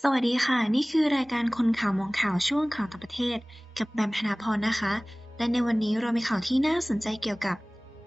สวัสดีค่ะ นี่คือรายการคนข่าวมองข่าวช่วงข่าวต่างประเทศ กับแบมพนาพรนะคะ และในวันนี้เรามีข่าวที่น่าสนใจเกี่ยวกับ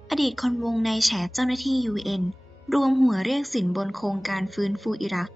อดีตคนวงในแฉเจ้าหน้าที่ UN รวมหัวเรียกสินบนโครงการฟื้นฟูอิรัก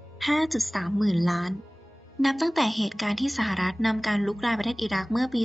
5.3 หมื่นล้าน นับตั้งแต่เหตุการณ์ที่สหรัฐนำการลุกรานประเทศอิรักเมื่อปี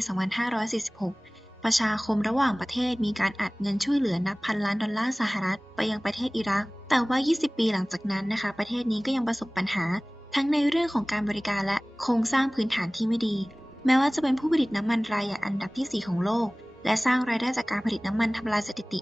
2546 ประชาคมระหว่างประเทศมีการอัดเงินช่วยเหลือนับพันล้านดอลลาร์สหรัฐไปยังประเทศอิรัก แต่ว่า 20 ปีหลังจากนั้นนะคะ ประเทศนี้ก็ยังประสบปัญหา ทั้งในเรื่องของการบริการและโครงสร้างพื้นฐานที่ไม่ดี แม้ว่าจะเป็นผู้ผลิตน้ำมันรายใหญ่อันดับที่ 4 ของโลก และสร้างรายได้จากการผลิตน้ำมันทำลายสถิติ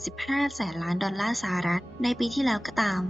1.15 แสนล้านดอลลาร์สหรัฐ ในปีที่แล้วก็ตาม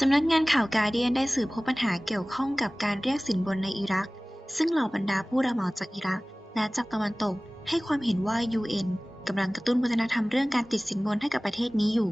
สำนักงานข่าวการเดียนได้สืบพบปัญหาเกี่ยวข้องกับการเรียกสินบนในอิรัก ซึ่งเหล่าบรรดาผู้รับเหมาจากอิรัก และจากตะวันตก ให้ความเห็นว่า UN กำลังกระตุ้นวัฒนธรรมเรื่องการติดสินบนให้กับประเทศนี้อยู่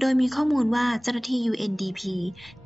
โดยมีข้อมูลว่าเจ้าหน้าที่ UNDP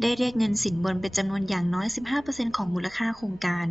ได้เรียกเงินสินบนเป็นจำนวนอย่างน้อย 15%ของมูลค่าโครงการ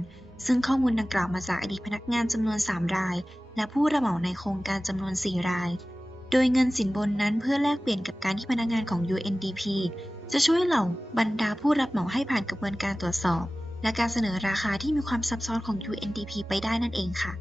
ซึ่งข้อมูลดังกล่าวมาจากอดีตพนักงานจำนวน 3 ราย และผู้รับเหมาในโครงการจำนวน 4 ราย โดยเงินสินบนนั้นเพื่อแลกเปลี่ยนกับการที่พนักงานของ UNDP จะช่วยเหล่าบรรดาผู้รับเหมาให้ผ่านกระบวนการตรวจสอบ และการเสนอราคาที่มีความซับซ้อนของ UNDP ไปได้นั่นเองค่ะ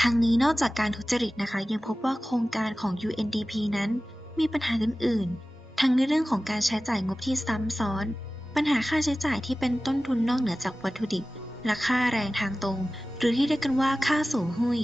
ทั้งนี้นอกจากการทุจริตนะคะ ยังพบว่าโครงการของ UNDP นั้น มีปัญหาอื่นๆ ทั้งในเรื่องของการใช้จ่ายงบที่ซ้ำซ้อน ปัญหาค่าใช้จ่ายที่เป็นต้นทุนนอกเหนือจากวัตถุดิบ และค่าแรงทางตรง หรือที่เรียกกันว่าค่าสู่หุ้ย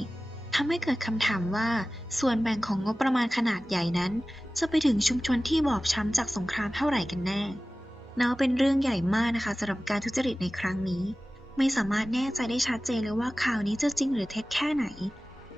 ทำให้เกิดคำถามว่า ส่วนแบ่งของงบประมาณขนาดใหญ่นั้น จะไปถึงชุมชนที่บอบช้ำจากสงครามเท่าไหร่กันแน่นับเป็นเรื่องใหญ่มากนะคะสำหรับการทุจริตในครั้งนี้ ไม่สามารถแน่ใจได้ชัดเจนเลยว่าข่าวนี้จะจริงหรือเท็จแค่ไหน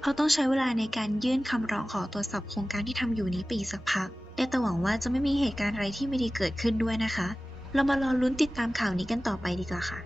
เพราะต้องใช้เวลาในการยื่นคำร้องขอตรวจสอบโครงการที่ทำอยู่นี้ปีสักพัก ได้แต่หวังว่าจะไม่มีเหตุการณ์อะไรที่ไม่ดีเกิดขึ้นด้วยนะคะ เรามารอลุ้นติดตามข่าวนี้กันต่อไปดีกว่าค่ะ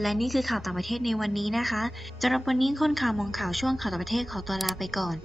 และนี่คือข่าวต่างประเทศในวันนี้นะคะสำหรับวันนี้คนข่าวมองข่าวช่วงข่าวต่างประเทศขอตัวลาไปก่อน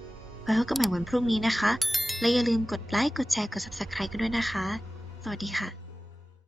ไว้พบกันใหม่วันพรุ่งนี้นะคะ และอย่าลืมกดไลค์กดแชร์กด subscribe กันด้วยนะคะ สวัสดีค่ะ